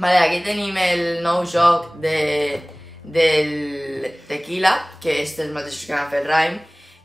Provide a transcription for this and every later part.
Vale, aquí tenim el nou joc de, del Tequila, que és dels mateixos que han fet Rhyme,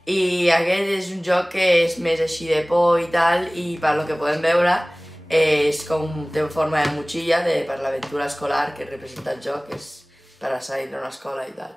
i aquest és un joc que és més així de por i tal, i per lo que podem veure és com té forma de motxilla de, per l'aventura escolar que representa el joc, que és per a salir d'una escola i tal.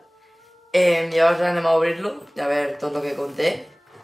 Eh, llavors anem a obrir-lo, a veure tot el que conté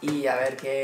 i a veure que,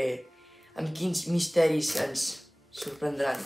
amb quins misteris ens sorprendran.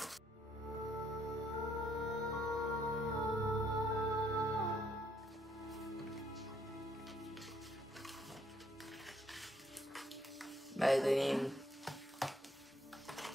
Vale, tenim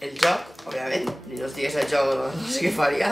el joc, òbviament, si no estigués el joc no, sé què faria.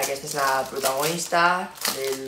Aquesta és la protagonista del,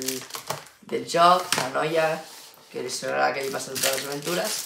del joc, la noia, que serà la que li passa totes les aventures.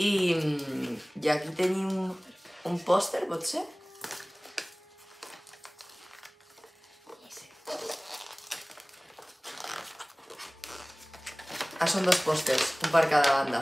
I, mm, i aquí tenim un pòster, pot ser? Ah, són dos pòsters, un per cada banda.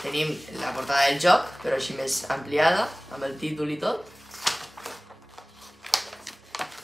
Tenim la portada del joc, però així més ampliada, amb el títol i tot.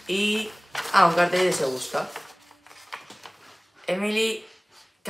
I... Ah, un cartell de Se Busca. Emily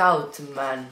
Kautman.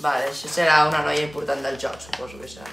Vale, això serà una noia important del joc, suposo que serà.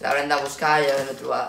L'haurem de buscar i l'haurem de trobar.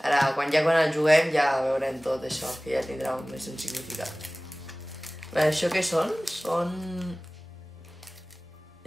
Ara, quan ja quan el juguem, ja veurem tot això, que ja tindrà més un significat. Vale, això què són? Són...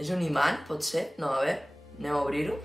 És un imant, pot ser? No, a veure, anem a obrir-ho.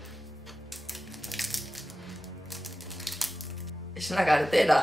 És una cartera.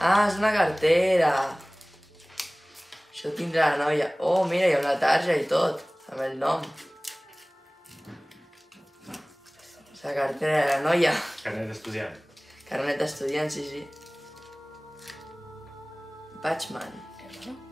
Ah, és una cartera. Això tindrà la noia. Oh, mira, hi ha una tarja i tot, amb el nom. És la cartera de la noia. Carnet d'estudiant. Carnet d'estudiant, sí, sí. Batchman. Un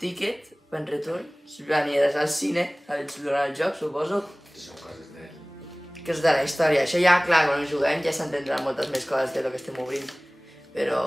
tiquet, ben retorn. Si aniràs al cine, a durant el joc, suposo. Són coses de... Que és de la història. Això ja, clar, quan ho juguem ja s'entendran moltes més coses de lo que estem obrint. Però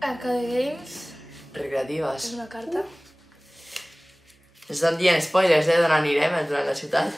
Arcade Games recreatives. és una carta. Ens estan dient spoilers, eh, d'on anirem eh, durant la ciutat.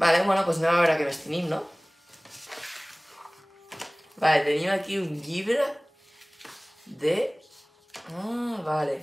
Vale, bueno, doncs anem a veure què més tenim, no? Vale, tenim aquí un llibre de... Ah, vale.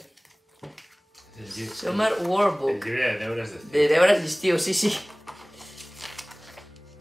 El Summer el Workbook. llibre de deures d'estiu. De deures d'estiu, sí, sí.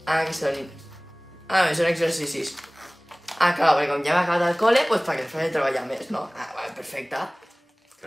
Ah, que són... Ah, bé, són exercicis. Ah, clar, perquè com ja m'ha acabat el col·le, doncs perquè faré treballar més, no? Ah, vale, perfecte.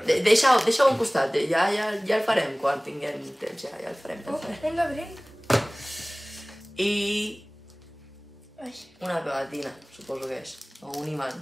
De Deixa-ho deixa a un costat, ja, ja, ja el farem quan tinguem temps, ja, ja el farem. Ja Oh, el farem. un laberint. I Ai, una pegatina, suposo que és, o un imant.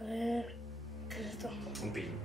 A ver... ¿Qué es esto? Un pin.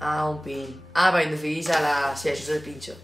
Ah, un pin. Ah, perquè t'ho fiquis a la... Sí, això és el pinxo.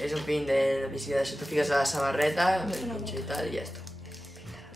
És un pin de la bicicleta, això t'ho fiques a la samarreta, el pinxo i tal, i ja està.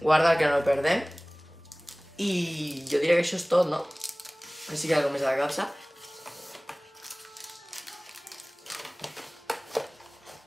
Guarda que no el perdem. I jo diria que això és tot, no? Així que com més a la capsa.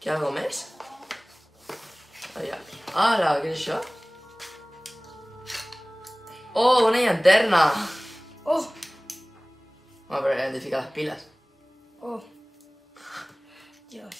Hi ha alguna més? Allà. Ala, què és això? Oh, una llanterna! Oh, Home, però hem de ficar les piles. oh. Dios.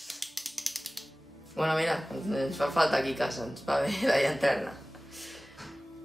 Bueno, mira, ens fa falta aquí a casa, ens va bé la llanterna.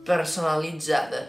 Personalitzada.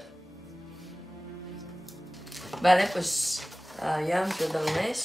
Vale, pues... Aviam, tot el més.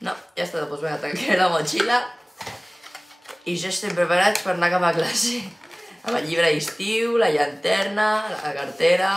No, ja està, doncs vinga, tanquem la motxilla. I ja estem preparats per anar cap a classe. Amb el llibre d'estiu, la llanterna, la cartera...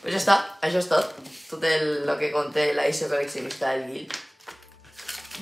Pues ja està, això és tot. Tot el, el que conté ISO col·leccionista del Guild.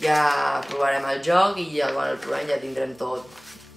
Ja provarem el joc i ja quan el provem ja tindrem tot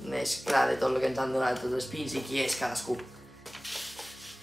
més clar de tot el que ens han donat tots els pins i qui és cadascú.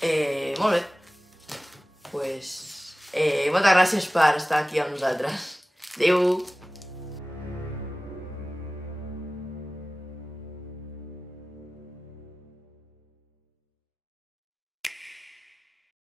Eh, molt bé. Pues, eh, moltes gràcies per estar aquí amb nosaltres. Adéu!